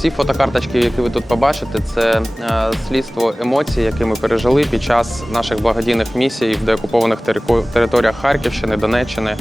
Всі фотокарточки, які ви тут побачите, це е, слідство емоцій, які ми пережили під час наших благодійних місій в деокупованих територіях Харківщини, Донеччини.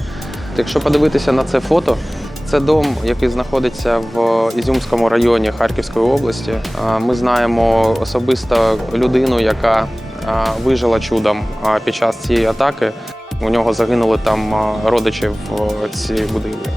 Якщо подивитися на це фото, це дом, який знаходиться в Ізюмському районі Харківської області. Е, Ми знаємо особисто людину, яка е, вижила чудом під час цієї атаки. У нього загинули там родичі в цій будівлі.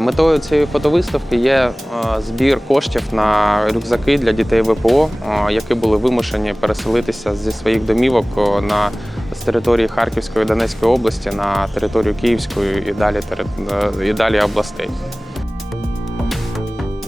Метою цієї фотовиставки є е, збір коштів на рюкзаки для дітей ВПО, е, які були вимушені переселитися зі своїх домівок е, на з території Харківської і Донецької області на територію Київської і далі і далі областей.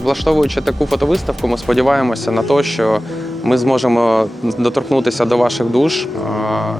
Влаштовуючи таку фотовиставку, ми сподіваємося на те, що ми зможемо доторкнутися до ваших душ, е,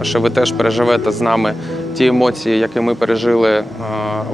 що ви теж переживете з нами ті емоції, які ми пережили е,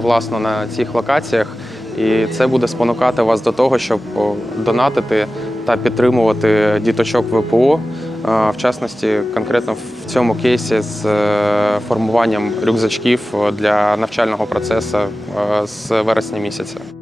власно на цих локаціях. І це буде спонукати вас до того, щоб донатити та підтримувати діточок ВПО, е, в частності конкретно в цьому кейсі з формуванням рюкзачків для навчального процесу з вересня місяця.